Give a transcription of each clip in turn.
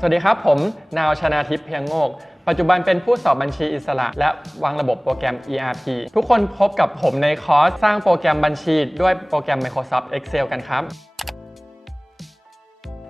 สวัสดีครับ ผม นาวชนาทิพย์เพียงโงก ปัจจุบันเป็นผู้สอบบัญชีอิสระ และวางระบบโปรแกรม ERP ทุกคนพบกับผมในคอร์ส สร้างโปรแกรมบัญชีด้วยโปรแกรม Microsoft Excel กันครับ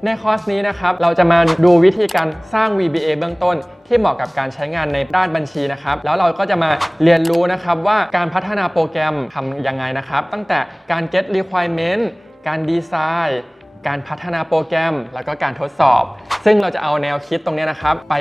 ในคอร์สนี้นะครับ เราจะมาดูวิธีการสร้าง VBA เบื้องต้น ที่เหมาะกับการใช้งานในด้านบัญชีนะครับ แล้วเราก็จะมาเรียนรู้นะครับว่าการพัฒนาโปรแกรมทำยังไงนะครับ ตั้งแต่การ get requirement การดีไซน์การพัฒนาโปรแกรม แล้วก็การทดสอบ ซึ่งเราจะเอาแนวคิดตรงนี้นะครับ ไป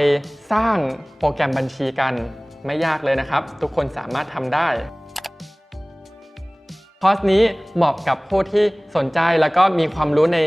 สร้างโปรแกรมบัญชีกันไม่ยากเลยนะครับ ทุกคนสามารถทำได้ คอร์สนี้เหมาะกับผู้ที่สนใจแล้วก็มีความรู้ใน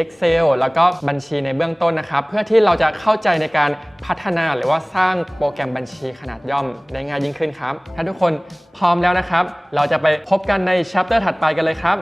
Excel แล้วก็บัญชีในเบื้องต้นนะครับ เพื่อที่เราจะเข้าใจในการพัฒนาหรือว่าสร้างโปรแกรมบัญชีขนาดย่อมได้ง่ายยิ่งขึ้นครับ ถ้าทุกคนพร้อมแล้วนะครับ เราจะไปพบกันในชัปเตอร์ถัดไปกันเลยครับ